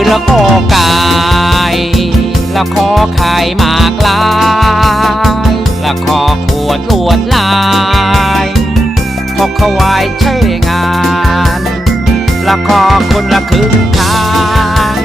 ยละกอกายละคอไข่หมากลายละคอขวดลวดลายพอขวายใช่งาน ละคอคนละครึ่งทาง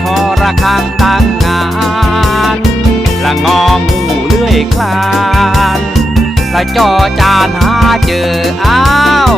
คอระฆังตั้งงาน ละงองูเลื่อยคลานละจอจานหาเจออ้าว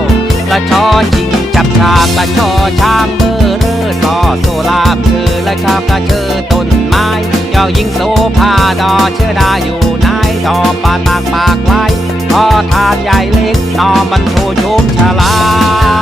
ละชอชิงจับฉากละชอช้างเบอร์เรอ ซอโซลามเชอละชอบละเชอต้นไม้ยอยิงโซพาดอเชอดาอยู่ไหนดอปาตากปากไล่พอทานใหญ่เล็กนอมันโทชุมฉลา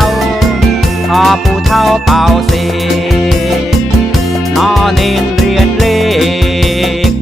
วพอผู้เท่าเป่าเสกนอเนนเรียนเลข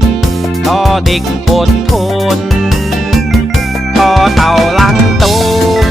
ตอเด็กอดทนพอเต่าลังตุง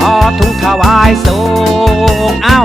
พอทุงถวายสูงเอ้า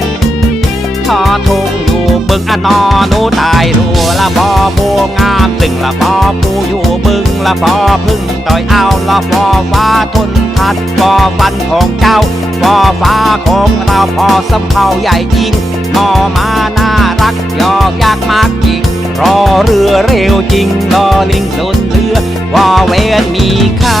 ตึงละพอปูอยู่บึงละพอพึ่งต่อยเอาละพอฟ้าทนทัดพอฟันของเจ้าพอฟ้าของเราพอสำเภาใหญ่จริงมอมาน่ารักยอกยากมากจริงรอเรือเร็วจริงรอลิงสนเรือว่าเวนมีค่า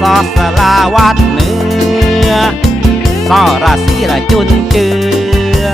ซอสลาวัดเนือซอราศีละจุนเจือ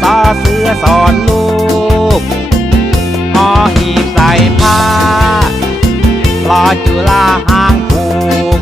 ซอเสือสอนลู หีบใส่ผ้ารอจุลาห่างผูก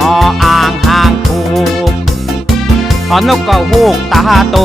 หออ่างห่างผูกหอนกก็ฮูกตาโต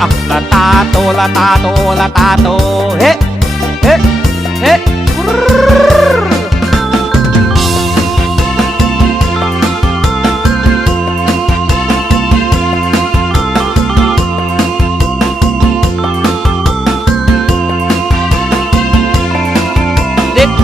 อักละตาโตละตาโตละตาโตเฮ้เฮ้เฮ้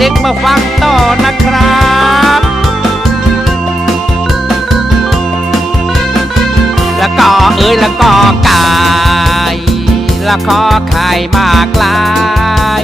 ด็กๆมาฟังต่อนะครับล้วก็เอ้ยล้วก็กายล้วก็ไข่มากลาย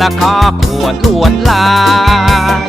ล้วก็ขวดลวดลาย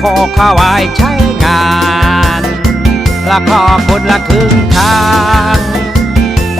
พอข้าวายใช้งานล้วก็คนละครึ่งทาง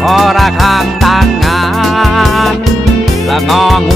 พอระคางต่างงาน ละงอง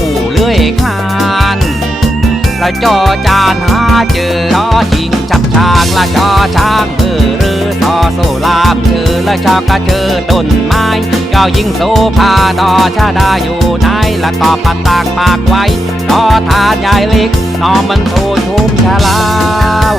ูเลื่อยคลาน ละจอจานหาเจอจอชิงจับฉากละจอช้างมือรือทอโซลามเจอละชอกระเจอต้นไม้ยอยิงโซพาดอชาดาอยู่ไหนละตอบปัดตากปากไว้ดอทานใหญ่เล็กนอมันโทชุมชะลาว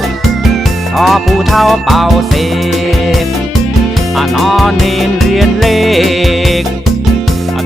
ทอผู้เท่าเป่าเสกอนอนเนนเรียนเลข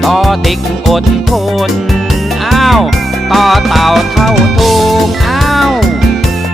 ต่อติ๊กอดทนาวต่อเต่าเท่าทุงอ้าว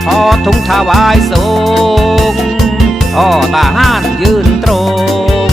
พอทุงถวายสูงพ่อตาห้านยืนตรง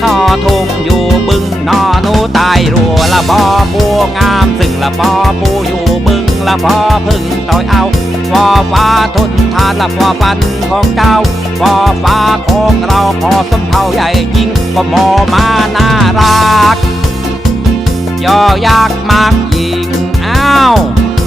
ทอทงอยู่บึงนอนูตายรัวละบอบัวงามซึ่งละบอปูอยู่บึงละบอพึ่งต่อยเอาวอฟ้าทนทานละวอฟันของเจ้าวอฟ้าของเราพอสำเภาใหญ่จริงก็มอมาน่ารัก ยอยากมากยิงอ้าว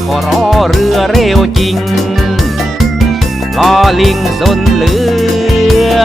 ก็รอเรือเร็วจริงรอลิงสนเหลือ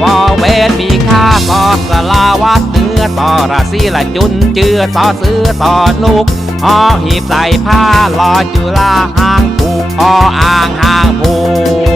วอเวนมีค่าปอสลาวัดเนื้อต่อราศีละจุนเจือต่อซื้อต่อลูกหอหีบใส่ผ้ารอจุลาห่างผูกหออ่างห่างผู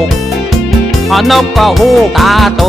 กพอนกก็ฮูกตาโต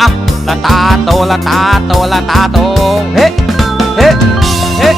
อะละตาโตละตาโตละตาโตเฮ้เฮ้เฮ้